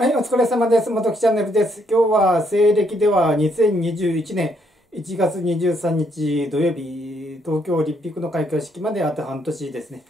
はい、お疲れ様です。元木チャンネルです。今日は西暦では2021年1月23日土曜日、東京オリンピックの開会式まであと半年ですね。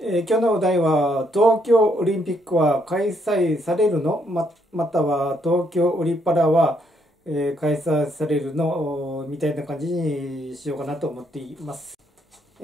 えー今日のお題は、東京オリンピックは開催されるの？ままたは東京オリパラは、えー開催されるの？みたいな感じにしようかなと思っています。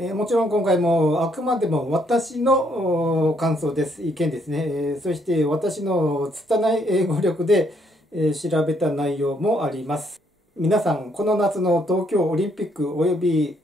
えーもちろん今回もあくまでも私の感想です。意見ですね、えーそして私の拙い英語力で、えー調べた内容もあります。皆さんこの夏の東京オリンピックおよび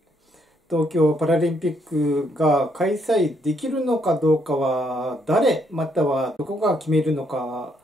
東京パラリンピックが開催できるのかどうかは誰またはどこが決めるのか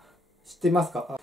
知ってますか、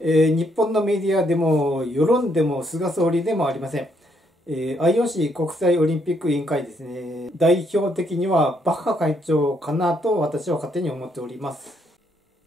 えー日本のメディアでも世論でも菅総理でもありません。えー IOC 国際オリンピック委員会ですね。代表的にはバッハ会長かなと私は勝手に思っております。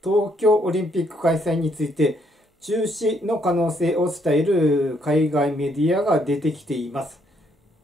東京オリンピック開催について中止の可能性を伝える海外メディアが出てきています。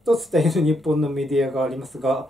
と伝える日本のメディアがありますが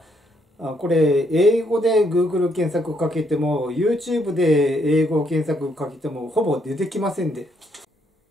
これ英語で Google 検索かけても YouTube で英語検索かけてもほぼ出てきませんで。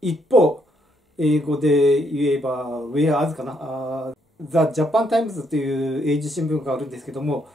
一方英語で言えば、ウェアーズかな、 The Japan Times という英字新聞があるんですけども、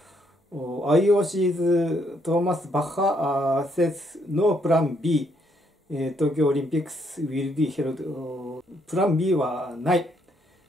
IOC's トーマス・バッハあー says no プラン B、えー東京オリンピック will be held プラン B はない、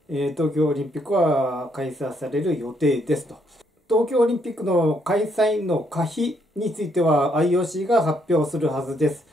えー東京オリンピックは開催される予定ですと。東京オリンピックの開催の可否については IOC が発表するはずです。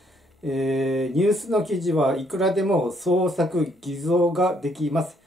えーニュースの記事はいくらでも創作偽造ができます、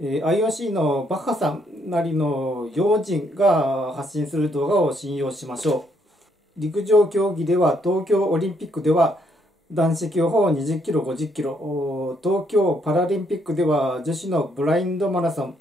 えー IOC のバッハさんなりの要人が発信する動画を信用しましょう。陸上競技では東京オリンピックでは男子競歩20キロ50キロ。東京パラリンピックでは女子のブラインドマラソン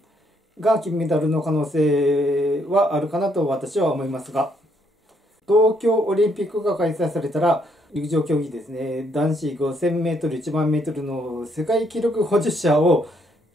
が金メダルの可能性はあるかなと私は思いますが。東京オリンピックが開催されたら陸上競技ですね。男子 5000m、10000m の世界記録保持者を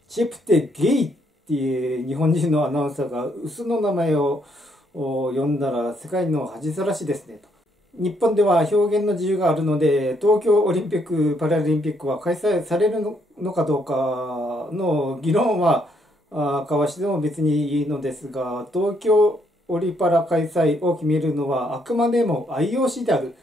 チェプテ・ゲイっていう日本人のアナウンサーが薄の名前を呼んだら世界の恥さらしですね。と日本では表現の自由があるので東京オリンピック・パラリンピックは開催されるのかどうかの議論は交わしても別にいいのですが東京オリパラ開催を決めるのはあくまでも IOC である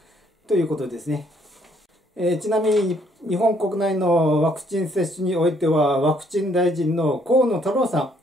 ということですね。えーちなみに日本国内のワクチン接種においてはワクチン大臣の河野太郎さ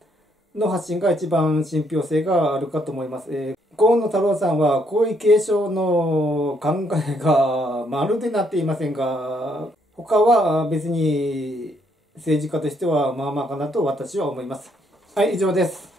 んの発信が一番信憑性があるかと思います。えー河野太郎さんは皇位継承の考えがまるでなっていませんが他は別に政治家としてはまあまあかなと私は思います。はい、以上です。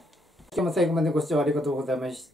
今日も最後までご視聴ありがとうございまし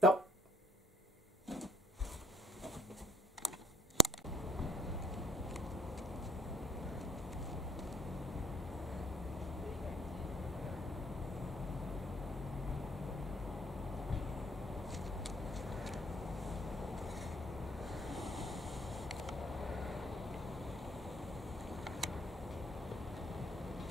た。